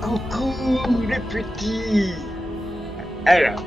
Coucou les petits. Alors,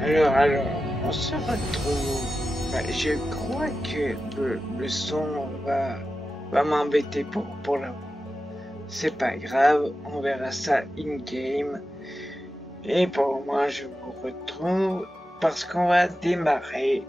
alors, alors, on se retrouve. Bah, je crois que le, le son va, va m'embêter pour, pour la. C'est pas grave, on verra ça in-game. Et pour moi, je vous retrouve parce qu'on va démarrer.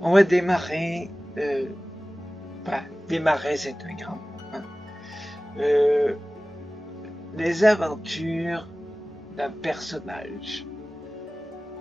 On va démarrer. Euh, pas démarrer, c'est un grand. Euh, les aventures d'un personnage.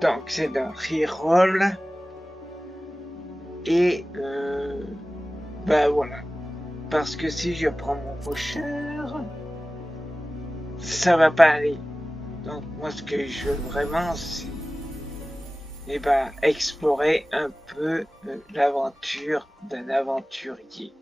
Donc, c'est un reroll. Et, euh, ben voilà. Parce que si je prends mon pocheur, ça va pas aller. Donc, moi, ce que je veux vraiment, c'est, eh ben, explorer un peu euh, l'aventure d'un aventurier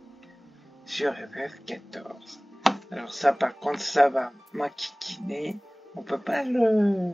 sur FF14. Alors ça, par contre, ça va m'enquiquiner. On peut pas le,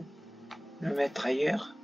le mettre ailleurs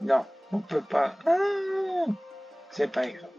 Non, on peut pas. Ah, c'est pas grave.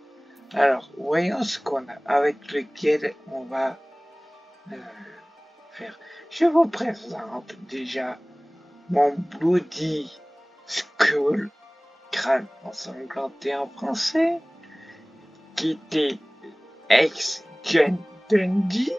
Alors, voyons ce qu'on a avec lequel on va euh, faire. Je vous présente déjà mon Bloody Skull, crâne ensanglanté en français, qui était ex-Gen Dundee.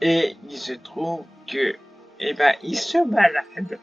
Et il se trouve que, eh ben, il se balade.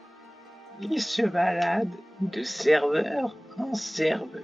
Il se balade de serveur en serveur.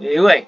Et ouais.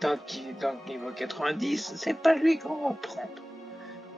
Tant qu'il est dans le niveau 90, c'est pas lui qu'on va prendre.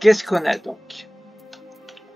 Qu'est-ce qu'on a donc?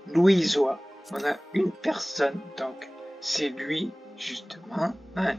Louisois. On a une personne, donc c'est lui, justement, hein,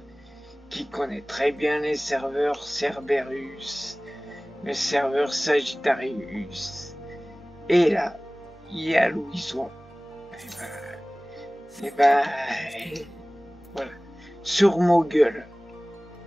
qui connaît très bien les serveurs Cerberus, le serveur Sagittarius. Et là, il y a Louisois. Et ben, et ben, voilà. Sur Mogul,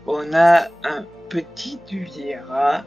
on a un petit Duviera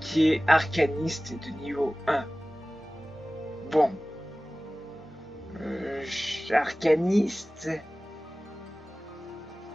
qui est arcaniste de niveau 1. Bon. Euh, arcaniste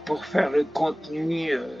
pour faire le contenu euh,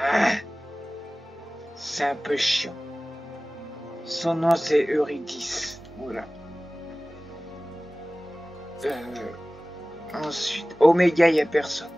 ah, c'est un peu chiant. Son nom c'est Eurydice. Voilà. Euh, ensuite, Omega, il n'y a personne.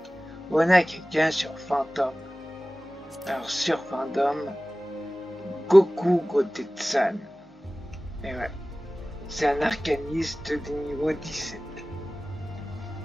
On a quelqu'un sur Phantom. Alors, sur Phantom, Goku Gotetsan. Et ouais. C'est un arcaniste de niveau 17.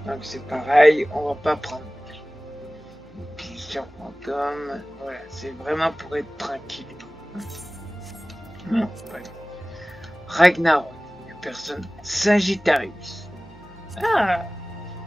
Donc c'est pareil, on va pas prendre. Phantom, voilà, c'est vraiment pour être tranquille. Non, ouais. Ragnarok, personne. Sagittarius. Ah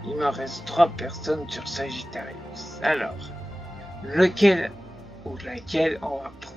Il me reste trois personnes sur Sagittarius. Alors, lequel ou laquelle on va prendre?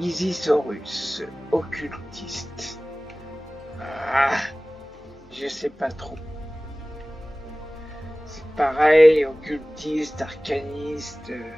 Isisaurus, occultiste. Ah, je sais pas trop. Pareil, occultiste, arcaniste. euh,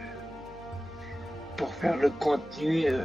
pour faire le contenu, euh,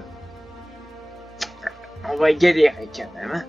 on va galérer quand même. hein.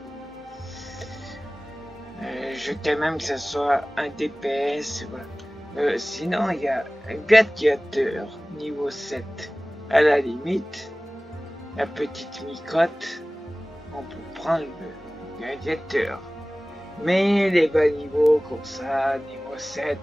Euh, je veux quand même que ça soit un DPS. Voilà. Sinon, il y a un gladiateur niveau 7. À la limite, la petite micotte, on peut prendre le gladiateur. Mais les bas niveaux comme ça, niveau 7,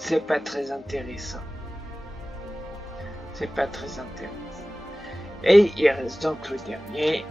c'est pas très intéressant. C'est pas très intéressant. Et il reste donc le dernier.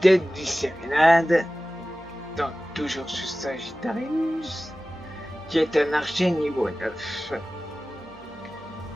Dead du. Donc toujours sur Sagittarius. Qui est un archer niveau 9.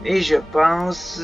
Et je pense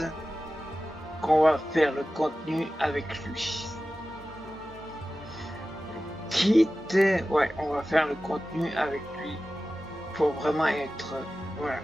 qu'on va faire le contenu avec lui. Quitte, ouais, on va faire le contenu avec lui pour vraiment être, voilà,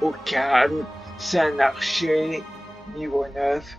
au calme. C'est un archer niveau 9.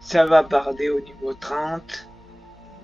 Ça va barder au niveau 30.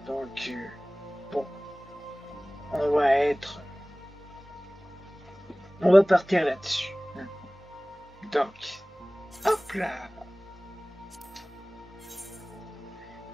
Donc, euh, bon, on va être, on va partir là-dessus. Donc, hop là.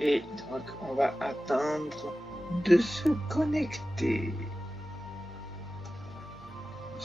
Et donc, on va attendre de se connecter.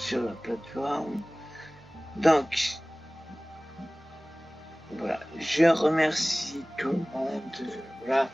Sur la plateforme. Donc, voilà, je remercie tout le monde. Voilà.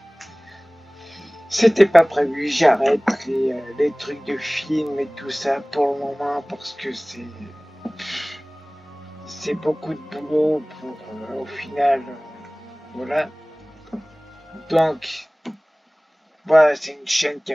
C'était pas prévu, j'arrête les, euh, les, trucs de film et tout ça pour le moment parce que c'est c'est beaucoup de boulot pour euh, au final voilà donc voilà c'est une chaîne qui,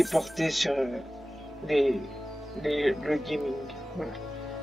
est portée sur les, les le gaming voilà.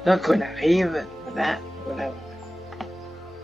donc on arrive voilà voilà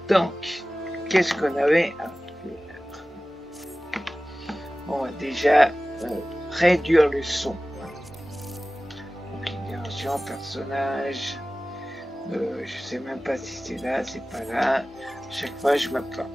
donc qu'est-ce qu'on avait à faire on va déjà euh, réduire le son configuration personnage euh, je sais même pas si c'est là, c'est pas là. Chaque fois, je me plante.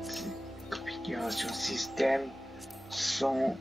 Configuration système, son,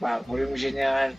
bah, volume général.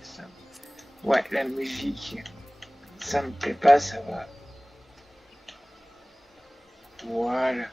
Ouais, la musique, ça me plaît pas, ça va. Voilà.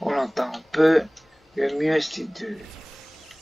On l'entend un peu. Le mieux, c'est de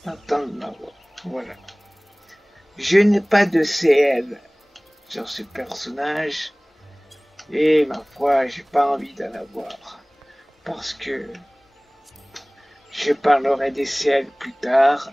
entendre ma voix. Voilà. Je n'ai pas de CL sur ce personnage. Et ma foi, j'ai pas envie d'en avoir. Parce que je parlerai des CL plus tard.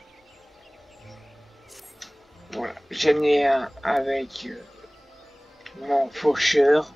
Voilà, j'en ai un avec euh, mon faucheur.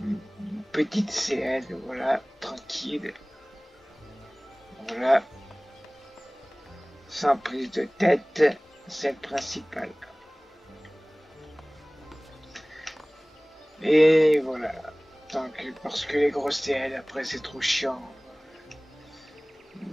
Une petite CL, voilà, tranquille. Voilà. Sans prise de tête, c'est le principal. Et voilà. Donc, parce que les grosses TL, après, c'est trop chiant.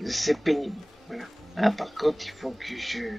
C'est pénible. Voilà. Ah, par contre, il faut que je...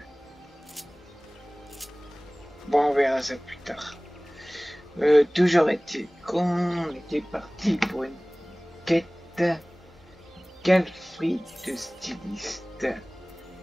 Bon, on verra ça plus tard. Euh, toujours été con, était parti pour une quête calfree de styliste.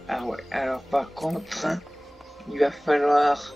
Ah ouais, alors par contre, il va falloir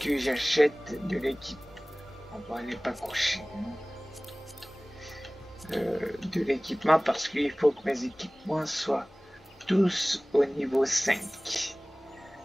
que j'achète de l'équipe on n'est pas couché. Euh, de l'équipement parce qu'il faut que mes équipements soient tous au niveau 5.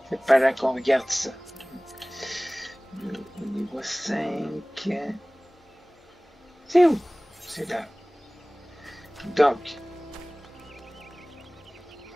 C'est pas là qu'on regarde ça. Au niveau 5. C'est où C'est là. Donc,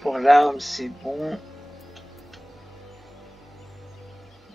pour l'arme, c'est bon.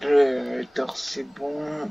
Le torse, c'est bon.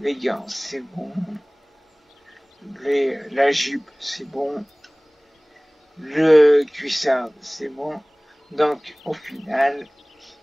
Les gants, c'est bon. Les, la jupe, c'est bon. Le cuissard, c'est bon. Donc, au final,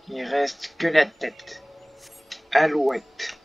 il reste que la tête. Alouette.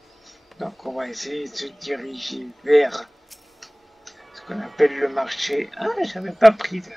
Donc, on va essayer de se diriger vers ce qu'on appelle le marché. Ah, j'avais pas pris ça.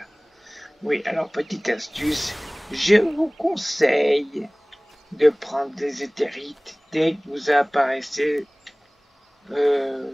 Oui, alors, petite astuce. Je vous conseille de prendre des éthérites dès que vous apparaissez euh,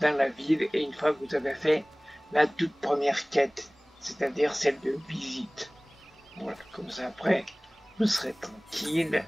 dans la ville et une fois que vous avez fait la toute première quête, c'est-à-dire celle de visite. Voilà, comme ça après, vous serez tranquille.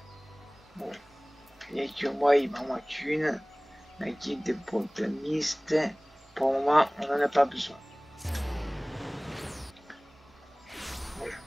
Voilà. Et que moi, il m'en manque une, un guide de botaniste. Pour le moment, on n'en a pas besoin.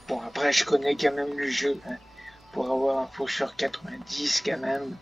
Bon, après, je connais quand même le jeu. Hein. Pour avoir un faucheur 90, quand même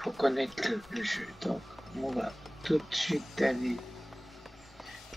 faut connaître le, jeu. Donc, on va tout de suite aller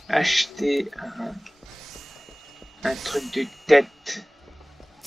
acheter un, un truc de tête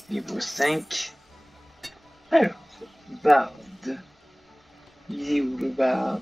niveau 5. Alors, Il est où le Bard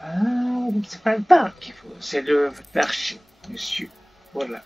Ah, c'est pas le Bard qu'il faut, c'est le perché, monsieur. Voilà.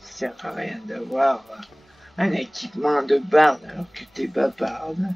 Ça sert à rien d'avoir un équipement de barde alors que t'es pas barde.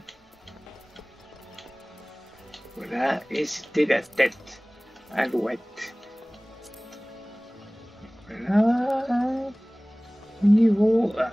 Voilà, et c'était la tête. Alouette. Voilà. Niveau A.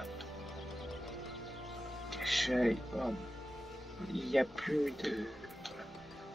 Il n'y a plus de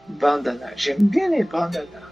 bandana. J'aime bien les bandanas.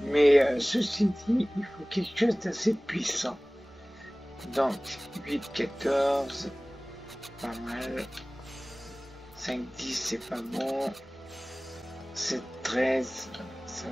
Mais euh, ceci dit, il faut quelque chose d'assez puissant. Donc, 8, 14, pas mal. 5, 10, c'est pas bon. 7, 13, ça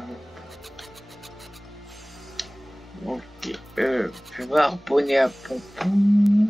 Ok, euh, je vais voir bonnet à pompon.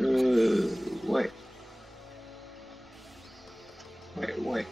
Euh, ouais. Ouais, ouais.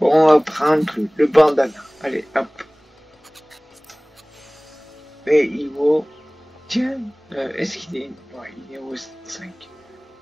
Bon, on va prendre le bandana. Allez, hop. Et il vaut... Tiens, euh, est-ce qu'il est... Ouais, il est au 5.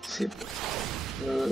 C'est bon. Euh...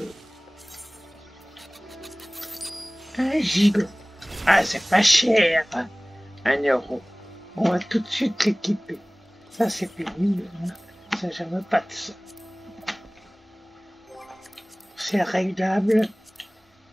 Un gigot. Ah, c'est pas cher. Un euro. On va tout de suite l'équiper. Ça, c'est pénible. Hein. Ça, j'aime pas de ça. C'est réglable.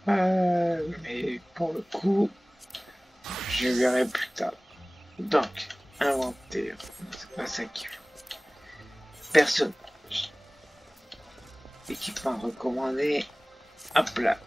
Euh, mais pour le coup, je verrai plus tard. Donc, inventaire. C'est. Personnage. Équipement recommandé. Hop là.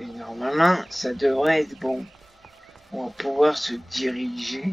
Et normalement, ça devrait être bon. On va pouvoir se diriger.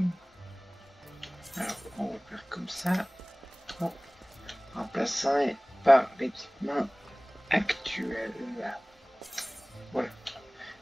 Alors, on va faire comme ça. En remplaçant par l'équipement actuel. Voilà.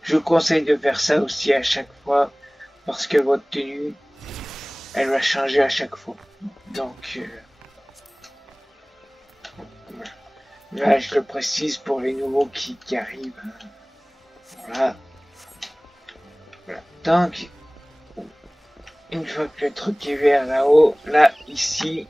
Je vous conseille de faire ça aussi à chaque fois parce que votre tenue, elle va changer à chaque fois. Donc, euh. Là, je le précise pour les nouveaux qui arrivent. Voilà. Donc, une fois que le truc est vers là-haut, là, ici,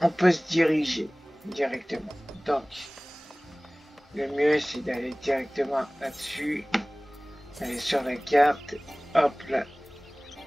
on peut se diriger directement. Donc, le mieux, c'est d'aller directement là-dessus, aller sur la carte, hop là.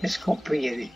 Est-ce qu'on peut y aller?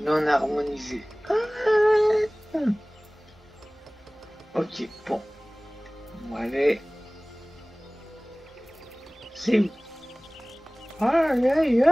Non harmonisé. Ah ok, bon. On va aller Aïe, aïe,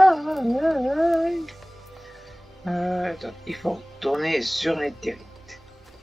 euh, attends, il faut tourner sur les territes.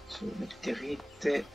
Sur les territes.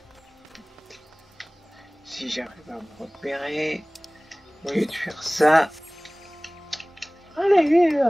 Si j'arrive à me repérer, au lieu de faire ça, allez,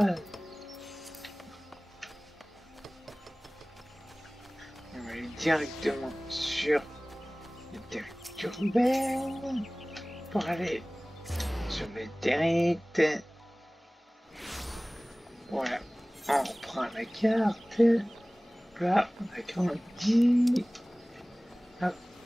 on va aller directement sur les territes urbaines pour aller sur les territes. Voilà, on reprend la carte. Là, on agrandit.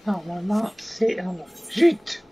normalement, c'est un Jute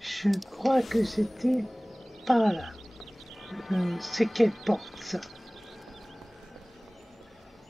Je crois que c'était par là. Euh, c'est quelle porte ça?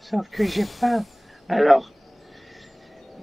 Sauf que j'ai pas... Alors,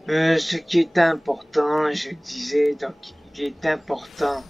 euh, ce qui est important, je disais, donc il est important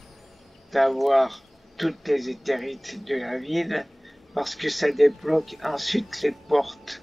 d'avoir toutes les éthérites de la ville parce que ça débloque ensuite les portes,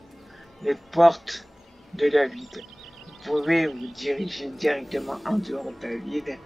les portes de la ville. Vous pouvez vous diriger directement en dehors de la ville.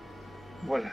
Voilà.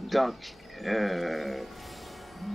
Donc, euh,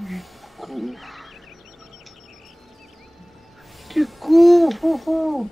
du coup, du coup, oh, oh.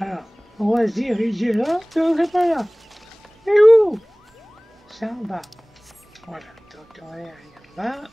alors. On va se diriger là, non, c'est pas là. Et où? C'est en bas. Voilà, donc on aller en bas.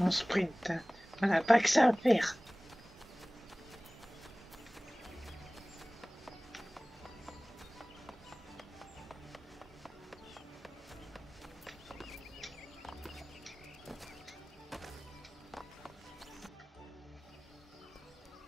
On sprint. Hein. On n'a pas que ça à faire.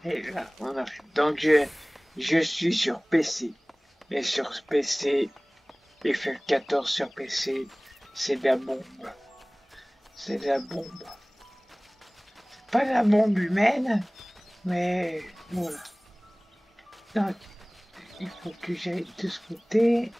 Et là, on arrive. Donc, je, je suis sur PC. Mais sur PC, FF14 sur PC, c'est de la bombe. C'est de la bombe. Pas de la bombe humaine, mais voilà. Donc, il faut que j'aille de ce côté.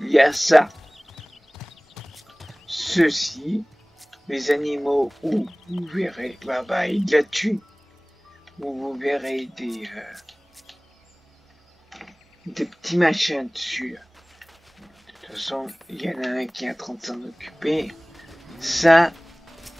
Il y a ça ceci, les animaux où vous verrez, bah bah il la tue, où vous verrez des, euh, des petits machins dessus. De toute façon, il y en a un qui est en train de s'en occuper. Ça,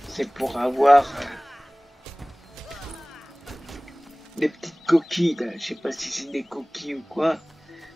c'est pour avoir euh, des petites coquilles. Je sais pas si c'est des coquilles ou quoi.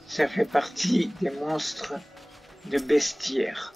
Ça fait partie des monstres de bestiaire.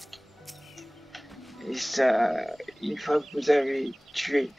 Et ça, une fois que vous avez tué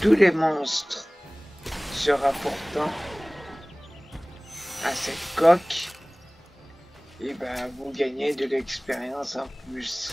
tous les monstres se rapportant à cette coque, et ben vous gagnez de l'expérience en plus.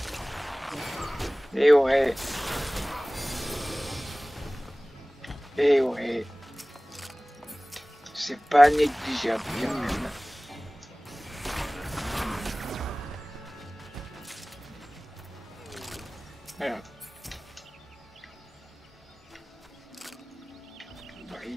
Et ouais. Et ouais. C'est pas négligeable quand même.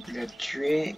Il l'a tué.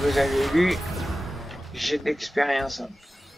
vous avez vu, j'ai de l'expérience.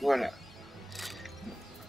Voilà.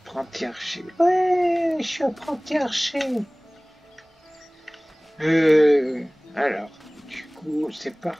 Apprenti archer. Ouais, je suis apprenti archer. Euh, alors, du coup, c'est pas...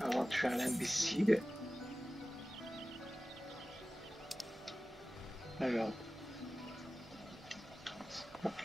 Avant de faire l'imbécile. Alors.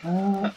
Hop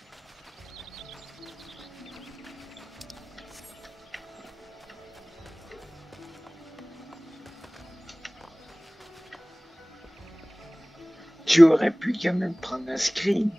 Tu aurais pu quand même prendre un screen,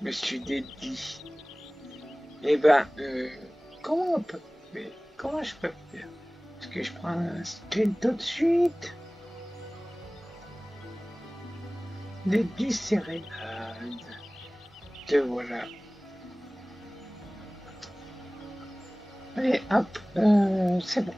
monsieur Dédi. Eh ben, euh, comment Comment je peux faire? Est-ce que je prends un screen tout de suite? Dédi sérénade. Te voilà. Allez, hop, euh, c'est bon.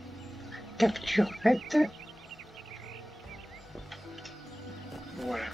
Capture faite. Voilà.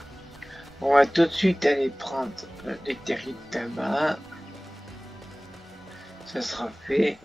On va tout de suite aller prendre les terriers de tabac. Ça sera fait.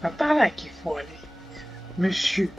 Pas par là qu'il faut aller. Monsieur.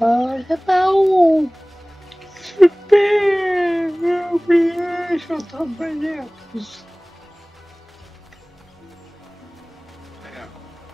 Oh, c'est pas où Super J'ai oublié, je suis en train de en plus.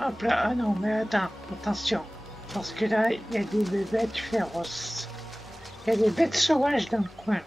Hop là, ah non, mais attends, attention. Parce que là, il y a des bêtes féroces. Il y a des bêtes sauvages dans le coin.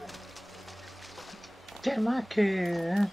Tellement que... Hein,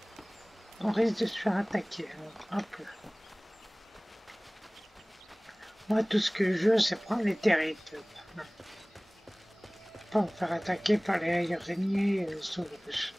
on risque de se faire attaquer. hop là. Moi, tout ce que je veux, c'est prendre les territoires. Pas me faire attaquer par les araignées euh, sauvages.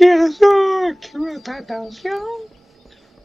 donc votre attention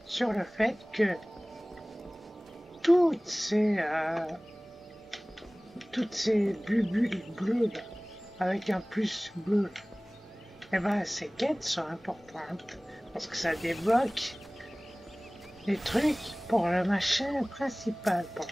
sur le fait que toutes ces euh, toutes ces bulles bleues avec un plus bleu et eh ben ces quêtes sont importantes parce que ça débloque les trucs pour le machin principal. Pour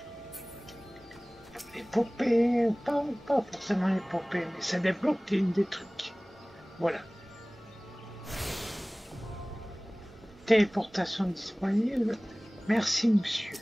les poupées pas, pas forcément les poupées mais ça débloque des trucs. Voilà Téléportation disponible. Merci, monsieur.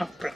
Hop là.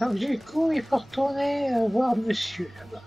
Donc du coup, il faut retourner euh, voir monsieur là-bas.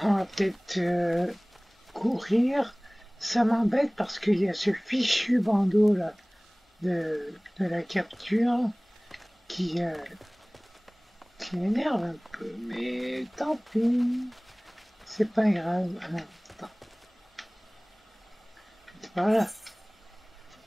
On va peut-être euh, courir. Ça m'embête parce qu'il y a ce fichu bandeau là de, de la capture qui, euh, qui m'énerve un peu, mais tant pis, c'est pas grave. Ah, voilà.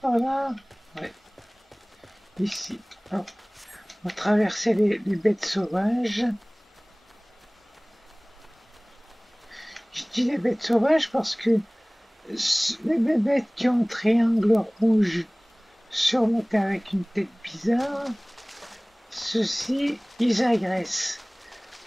Voilà. Ouais. Ici. on va traverser les, les, bêtes sauvages. Je dis les bêtes sauvages parce que les bêtes qui ont un triangle rouge surmonté avec une tête bizarre, ceux-ci, ils agressent.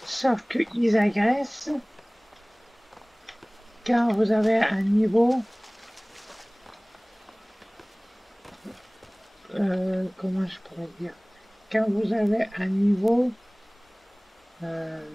Sauf qu'ils agressent quand vous avez un niveau euh, comment je pourrais dire quand vous avez un niveau euh,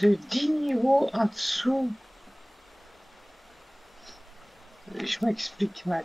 de 10 niveaux en dessous je m'explique mal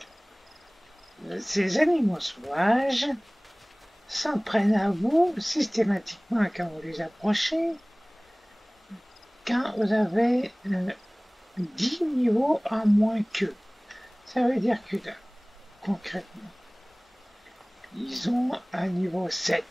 ces animaux sauvages s'en prennent à vous systématiquement quand vous les approchez, quand vous avez 10 euh, niveaux en moins qu'eux. Ça veut dire que là, concrètement, ils ont un niveau 7.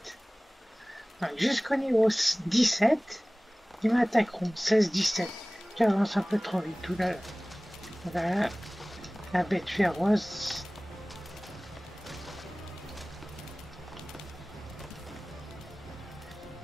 Jusqu'au niveau 17, ils m'attaqueront. 16-17. J'avance un peu trop vite tout là. Voilà. La bête féroce.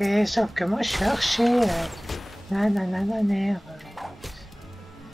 Et sauf que moi je suis archer. Euh, nanana,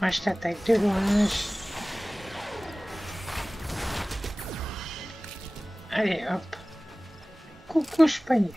moi je t'attaque de loin. Allez hop. Coucou panier.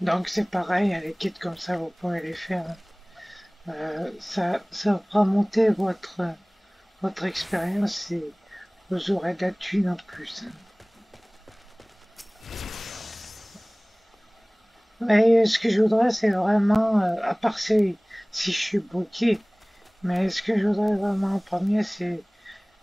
Donc c'est pareil, les kits comme ça, vous pouvez les faire. Euh, ça, ça fera monter votre, votre expérience vous aurez de la en plus. Mais ce que je voudrais, c'est vraiment, euh, à part si, si je suis bloqué, mais ce que je voudrais vraiment en premier, c'est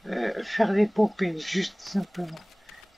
euh, faire des popées, juste simplement.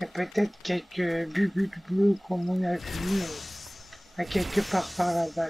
Et peut-être quelques bubules bleus comme on a vu à quelque part par là-bas.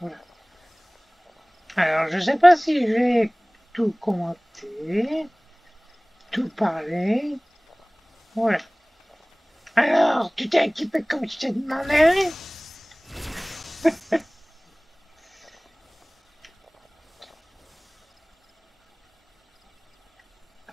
Voilà. Alors, je sais pas si je vais tout commenter, tout parler. Voilà. Alors, tu t'es équipé comme je t'ai demandé?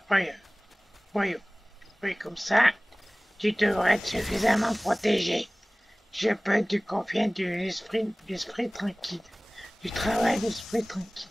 Voyons, voyons, oui, comme ça, tu devrais être suffisamment protégé. Je peux te confier de l'esprit, l'esprit tranquille, du travail d'esprit tranquille.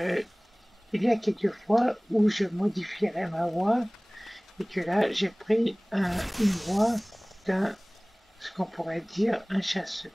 Euh, il y a quelques fois où je modifierai ma voix et que là j'ai pris une voix d'un ce qu'on pourrait dire un chasseur.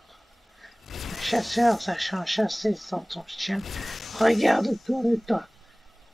Un chasseur sachant chasser sans ton chien, regarde autour de toi.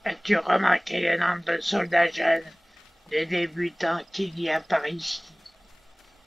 As-tu remarqué le nombre de soldats jeunes, de débutants qu'il y a par ici?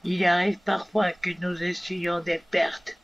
Il arrive parfois que nous essuyons des pertes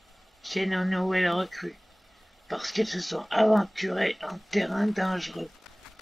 chez nos nouvelles recrues, parce qu'ils se sont aventurés en terrain dangereux,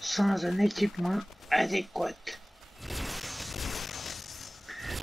sans un équipement adéquat.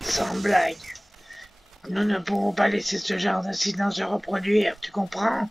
Sans blague, nous ne pourrons pas laisser ce genre d'incident se reproduire, tu comprends?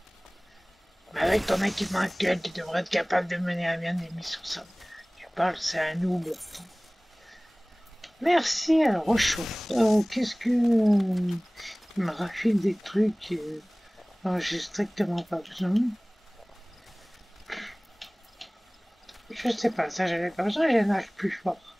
Mais avec ton équipement actuel, tu devrais être capable de mener à bien des missions simples. Tu parles, c'est un nouveau. Merci à Rochaud. Euh, Qu'est-ce que... Euh, il me raffine des trucs euh, dont j'ai strictement pas besoin. Je sais pas, ça j'avais pas besoin, j'ai un arc plus fort.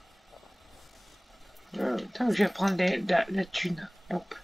Euh, je vais prendre la, la thune. Hop.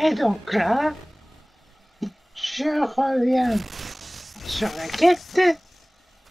Et donc là, je reviens sur la quête.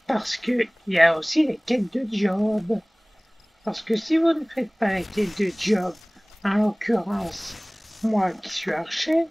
Parce qu'il y a aussi les quêtes de job. Parce que si vous ne faites pas les quêtes de job, en l'occurrence, moi qui suis archer,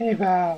eh ben,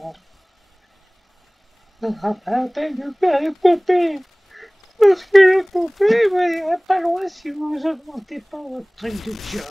ne sera pas de faire les poupées. Parce que les poupées, vous n'irez pas loin si vous augmentez pas votre truc de job.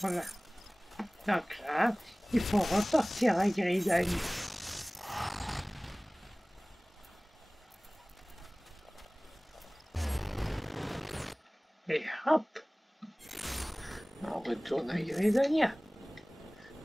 Voilà. Donc là, il faut repartir à Gridani. Et hop On retourne à.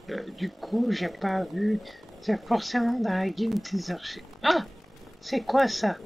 Euh, du coup, j'ai pas vu... C'est forcément dans la guilde des archers. Ah C'est quoi ça?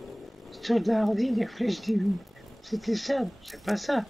Soldat hardi des flèches divines. C'était ça, c'est pas ça.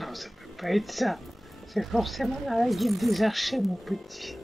Non, ça peut pas être ça. C'est forcément dans la guilde des archers, mon petit.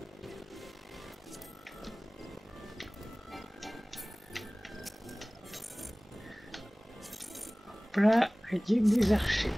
là avec des archers.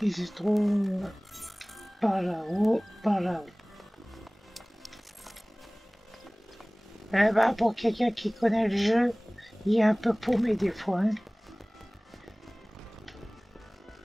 Il se trouve par là-haut, par là-haut. Eh ben, pour quelqu'un qui connaît le jeu, il est un peu paumé des fois. Hein.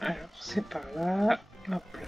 Alors, c'est par là. Hop là.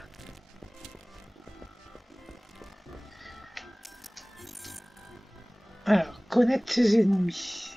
Alors, connaître ses ennemis.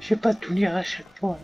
Je vais pas tout lire à chaque fois.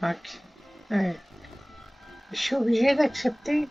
Max. Je suis obligé d'accepter.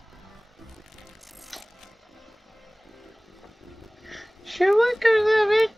Je vois que vous avez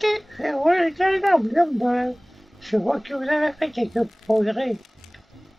Je vois que vous avez fait quelques progrès.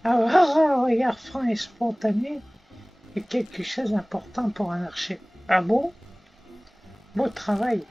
Avoir un regard franc et spontané est quelque chose d'important pour un archer. Ah bon? Beau travail.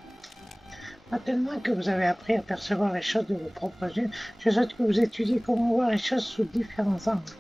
Maintenant que vous avez appris à percevoir les choses de vos propres yeux, je souhaite que vous étudiez comment voir les choses sous différents angles.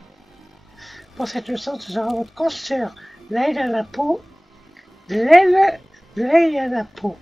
Pour cette leçon, ce sera votre consoeur, l'aile à la peau, l'aile, l'aile à la peau,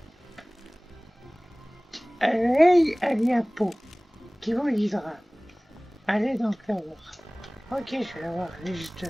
l'aile à la peau, qui vous guidera. Allez donc la voir. Ok, je vais la voir, elle est juste là.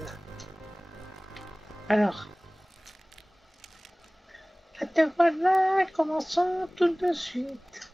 Alors, te voilà, commençons tout de suite.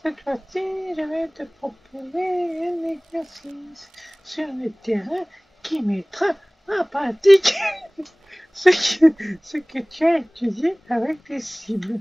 Cette fois-ci, je vais te proposer un exercice sur le terrain qui mettra en pratique ce que, tu as étudié avec tes cibles.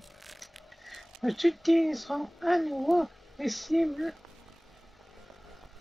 Nous utiliserons à nouveau les cibles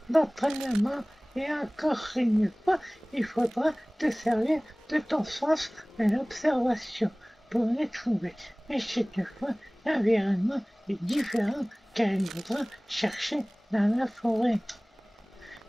d'entraînement et encore une fois, il faudra te servir de ton sens de l'observation pour les trouver. Mais cette fois, l'environnement est différent car il faudra chercher dans la forêt.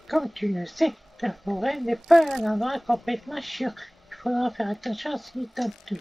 Comme tu le sais, la forêt n'est pas un endroit complètement sûr. Il faudra faire attention qui tout.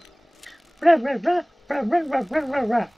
Blablabla, blablabla, blablabla.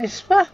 N'est-ce pas?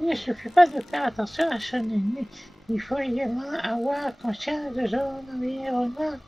Il ne suffit pas de faire attention à son ennemi, il faut également avoir conscience de son environnement.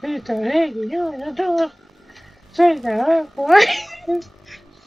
C'est un règlement C'est d'ailleurs pour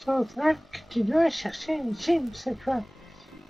faudra que tu dois chercher une cible cette fois.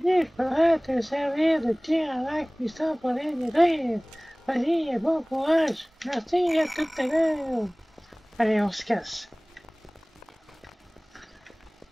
Il faudra te servir de tir à la cuisson pour les détruire. Vas-y, bon courage. Merci, à tout à l'heure. Allez, on se casse.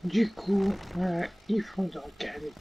Du coup, euh, il faut donc aller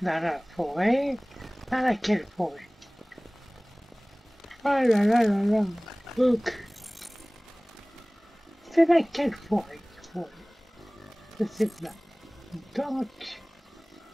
dans la forêt. Dans laquelle forêt Oh là là là là. Donc, c'est laquelle forêt Je sais pas. Donc,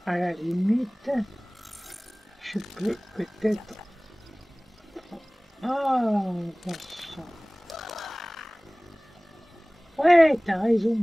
à la limite, je peux peut-être... Oh, sang. Ouais, t'as raison.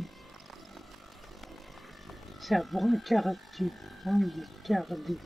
C'est un brancardier. Regardez.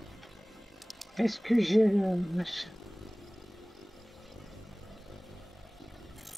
Est-ce que j'ai le machin?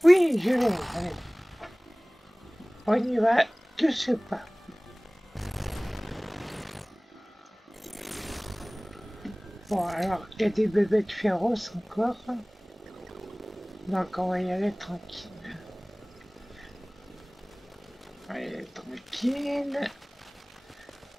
Oui, je l'ai. Allez. On y va de ce pas. Bon, alors, il y a des bébêtes féroces encore. Donc, on va y aller tranquille. Allez, tranquille.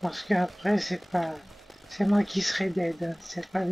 Parce qu'après, c'est pas. C'est moi qui serai dead, hein. c'est pas.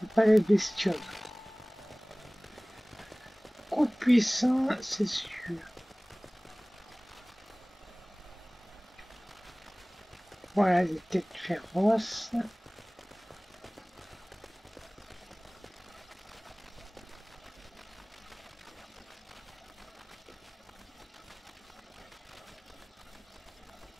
C'est pas les bestioles. Puissant, c'est sûr. Voilà les têtes féroces.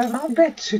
Ça m'embête ce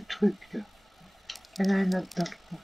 y en a un autre dans le coin.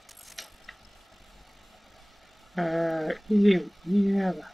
Euh, il est où? Il est là-bas.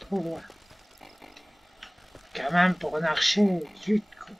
Trop loin. Quand même, pour un archer, zut, quoi.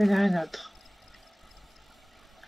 Il y en a un autre.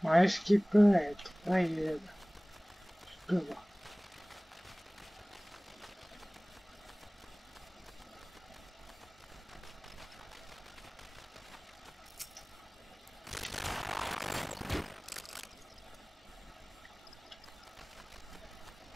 Ouais, est-ce qu'il peut être là-bas. Je peux voir.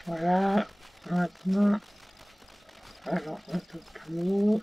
Voilà, maintenant, alors un peu plus haut.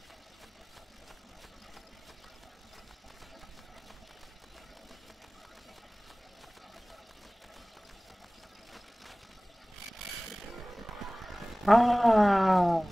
Ah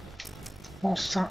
Bon sang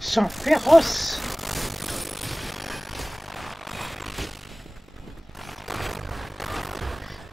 Sang féroce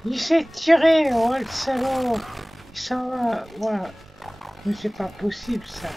Il s'est tiré, oh le salaud Il s'en va, voilà. Mais c'est pas possible ça.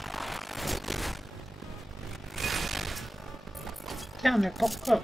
putain, mais pourquoi?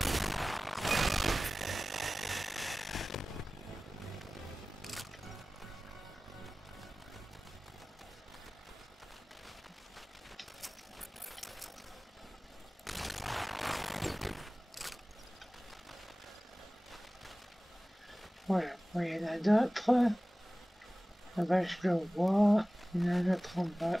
Je le vois. Il y en a un autre en bas.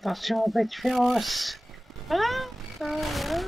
Attention aux bêtes féroces. Ah, ah, ah.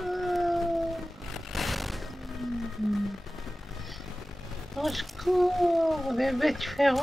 Au secours, les bêtes féroces.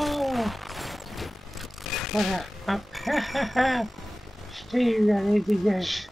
Voilà, hop. Eu, allez, dégage.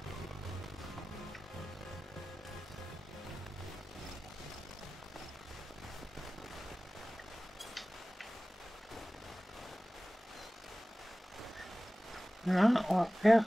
Là, on va faire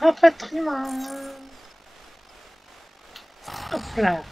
rapatriement. Hop là.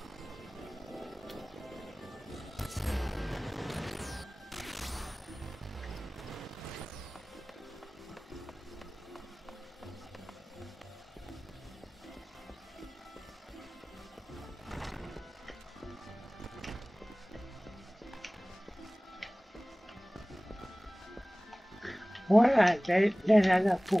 Voilà, là, là, là, la peau.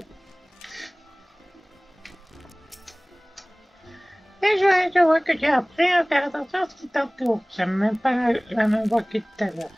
Et je, vois que tu as appris à faire attention à ce qui t'entoure. J'aime même pas la, la même voix que tout à l'heure.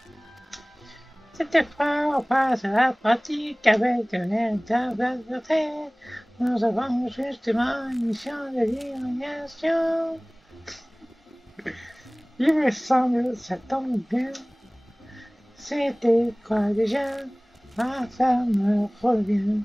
Cette on passe à la pratique avec l'interprétation. Nous avons justement une mission de l'illumination. Il me semble, ça tombe bien. C'était quoi déjà? Ah, ça me revient.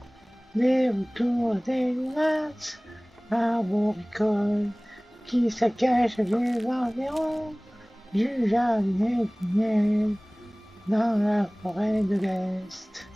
Les retours des limaces arboricoles qui se cachent les environs du jardin miel dans la forêt de l'Est.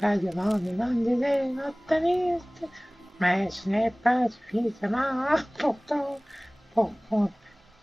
La demande est des mentalistes, mais ce n'est pas suffisamment important pour prendre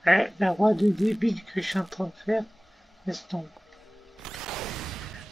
la voix de débile que je suis en train de faire. Laisse.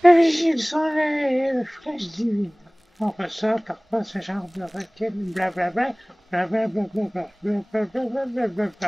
Les vigiles sont les flèches divines. On reçoit parfois ce genre de requête, blablabla, blablabla, blablabla, blablabla,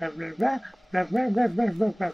blablabla, blablabla,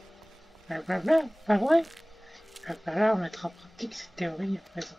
blablabla, pas vrai? Il va falloir mettre en pratique cette théorie à présent.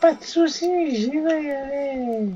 Pas de soucis, j'y vais aller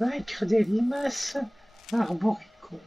vaincre des limaces arboricaux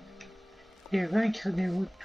et vaincre des vautours.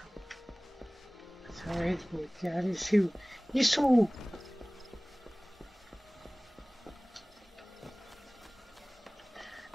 Ça va être. Allez, c'est où? Ils sont où?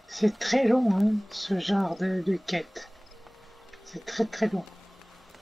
C'est très long, hein, ce genre de, de quête. C'est très très long.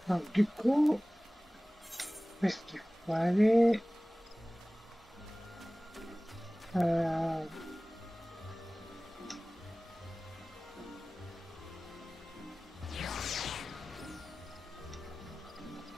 Donc du coup, où est-ce qu'il faut aller? Euh...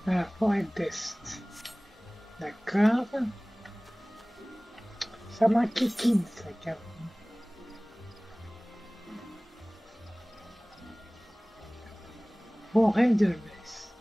à la forêt d'Est. D'accord. Ça m'inquiétine, ça, quand. Forêt de l'Ouest.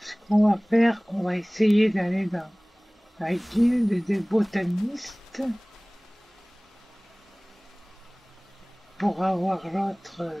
Ce qu'on va faire, on va essayer d'aller dans la guilde des botanistes pour avoir l'autre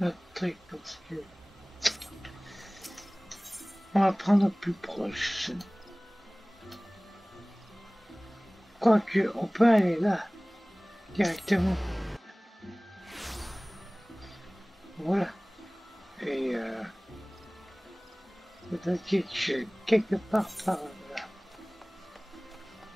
notre truc parce que on va prendre plus proche. Quoique, on peut aller là, directement. Voilà. Et euh, peut-être quelque, quelque part par là.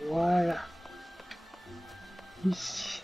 Voilà. Ici.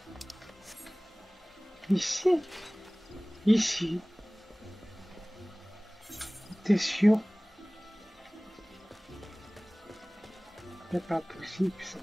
Ici. Ici. T'es sûr? C'est pas possible ça.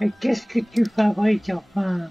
Mais qu'est-ce que tu fabriques enfin?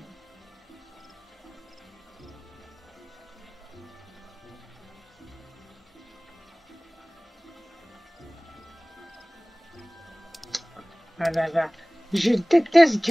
Ah là là. Je déteste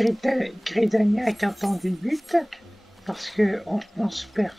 Gridania quand on débute parce que on, se perd.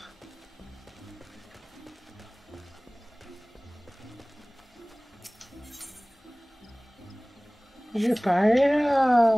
Je là.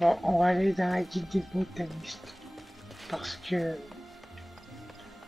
Bon, on va aller dans la guide des botanistes. Parce que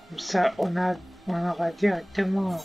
comme ça, on, a, on aura directement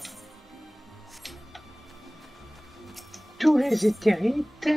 tous les éthérites.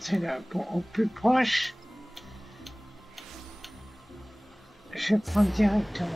C'est là, bon, au plus proche, je prends directement.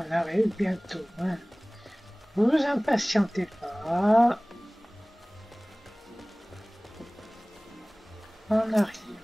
On bientôt. Hein. Vous impatientez pas. On arrive.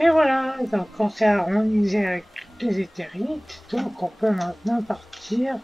Et voilà, donc on s'est harmonisé avec les éthérites, donc on peut maintenant partir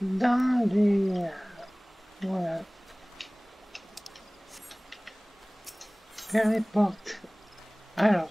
dans les... Voilà. Faire les portes. Alors.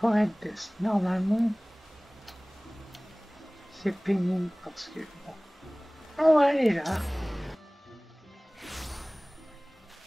Forêt d'Est. Normalement, c'est pénible parce que... Bon. On va aller là.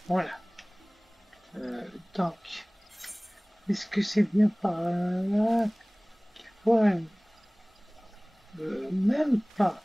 Voilà. Euh, donc, est-ce que c'est bien par là aller? Euh, même pas.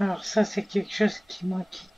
Alors ça, c'est quelque chose qui m'inquiète.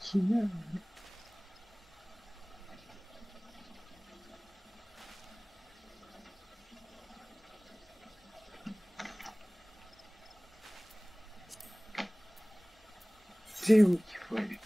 C'est où qu'il faut aller?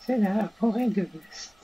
C'est la forêt de l'Est.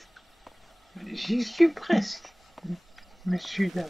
J'y suis presque, monsieur dame.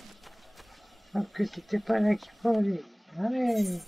Donc c'était pas là qu'il faut aller. Allez,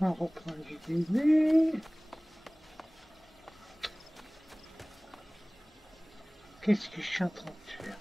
on reprend du début. Qu'est-ce que je suis en train de faire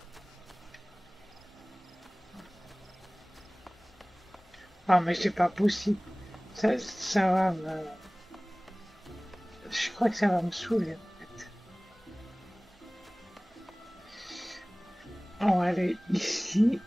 Ah mais c'est pas possible. Ça, va me... Je crois que ça va me saouler en fait. On va aller ici.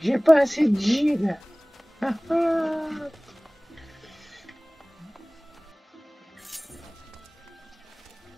J'ai pas assez de gilles.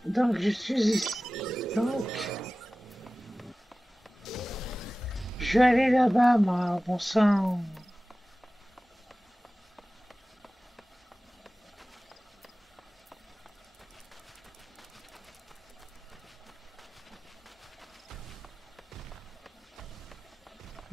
Donc je suis ici. Donc je vais aller là-bas, moi, bon sang.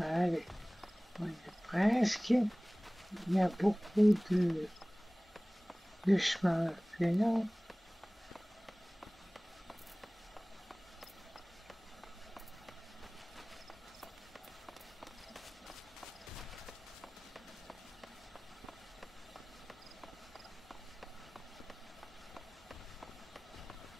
Allez. On presque. Il y a beaucoup de, de chemin à.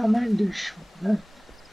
Pas mal de choses. hein.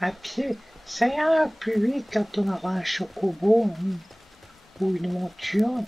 À pied, ça ira plus vite quand on aura un chocobo hein, ou une monture.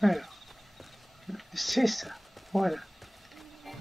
Alors, c'est ça, voilà.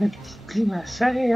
La petite limace, allez,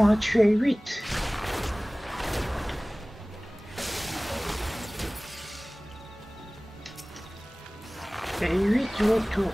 On a tué 8. Et 8 autour.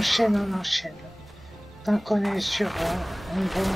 Enchaîne, on enchaîne. Tant qu'on est sur un, un bon,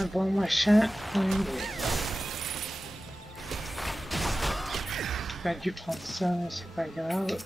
un bon machin, on. J'ai pas dû prendre ça, mais c'est pas grave.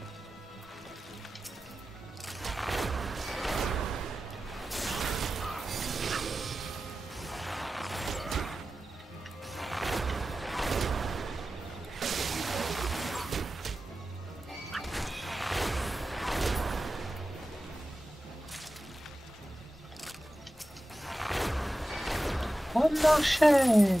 On enchaîne.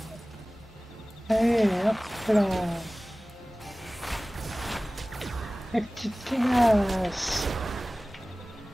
Allez, hop là. Les petites pinasses.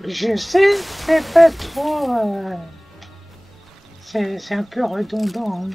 Je sais, c'est pas trop... euh, C'est un peu redondant. hein.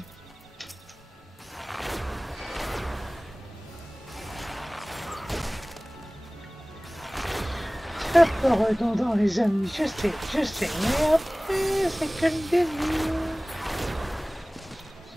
Un peu redondant, les amis. Je sais, je sais. Mais après, c'est que le début.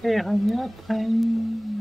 Ça ira mieux après.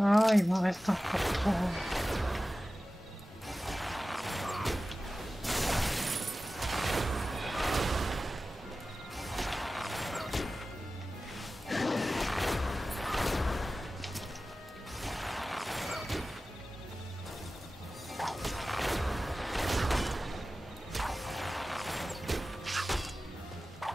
Ah, il m'en reste encore trop.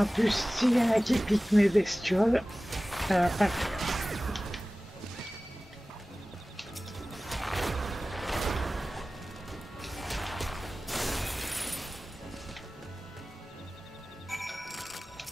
En plus, s'il y en a qui piquent mes bestioles, ça va pas faire.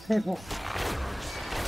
C'est bon.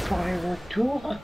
Pour les retours.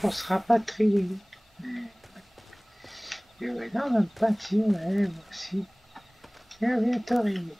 Pour se rapatrier. Et ouais, pas si, ouais, moi aussi. Va bientôt arriver.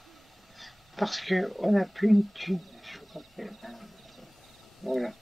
Parce qu'on n'a plus une thune, je vous rappelle. Voilà.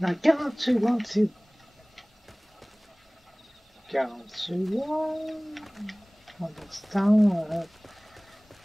Dans 40 secondes, c'est bon. 40 secondes. Pour l'instant, euh,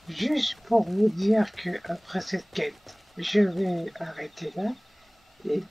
juste pour vous dire que après cette quête, je vais arrêter là et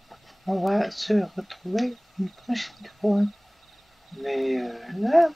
on va se retrouver une prochaine fois. Mais euh, là,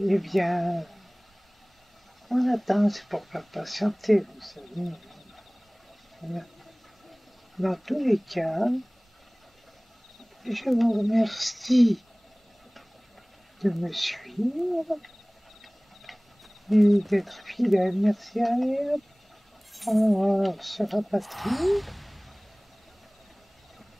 eh bien, on attend, c'est pour pas patienter, vous savez. Dans tous les cas, je vous remercie de me suivre et d'être fidèle. Merci à elle. On se rapatrie.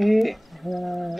Et euh,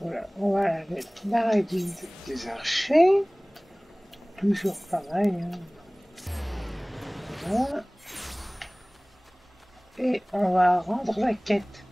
voilà, on va aller la des archers. Toujours pareil. Hein. Voilà. Et on va rendre la quête.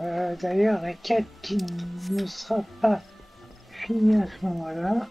Euh, D'ailleurs, la quête qui ne sera pas finie à ce moment-là.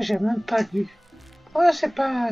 J'ai même pas lu. C'est pas...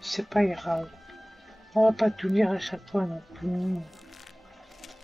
C'est pas grave. On va pas tout lire à chaque fois non plus.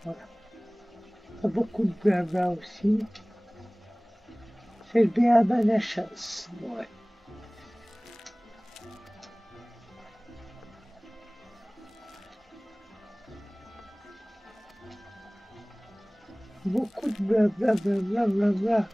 Voilà. Beaucoup de blabla aussi. C'est le blabla de la chasse. Ouais. Beaucoup de blabla, blabla, blabla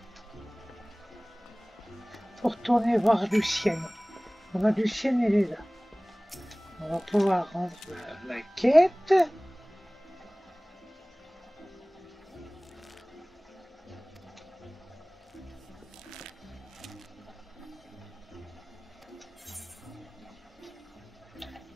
pour tourner voir Lucienne. On Lucienne, elle est là. On va pouvoir rendre la, quête.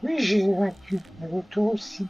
Oui, j'ai vaincu, mais retour aussi.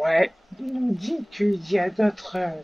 Ouais, il nous dit qu'il y a d'autres euh,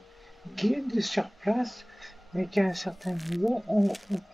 guides sur place, mais qu'à un certain niveau, on,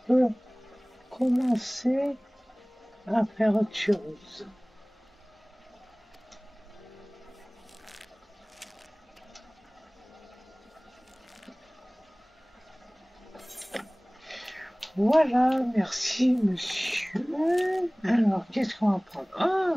peut commencer à faire autre chose. Voilà, merci monsieur. Alors, qu'est-ce qu'on va prendre? Ah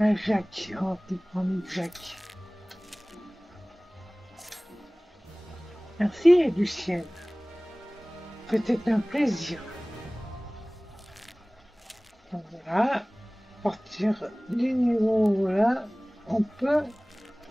Un Jacques, va peut-être prendre Jacques. Merci Lucienne. Peut-être un plaisir. Donc voilà, partir du niveau là, on peut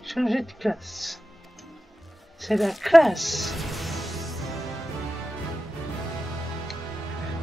changer de classe. C'est la classe.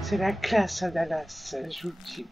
C'est la classe à Dallas, je vous dis.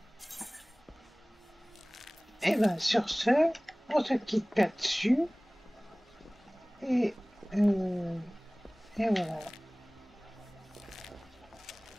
Et eh bien sur ce, on se quitte là-dessus. Et, euh, et voilà.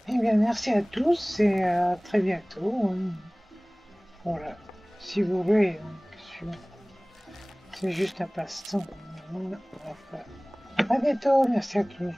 Et eh bien merci à tous et à très bientôt. Voilà. Si vous voulez, c'est juste un passe-temps. A bientôt, merci à tous.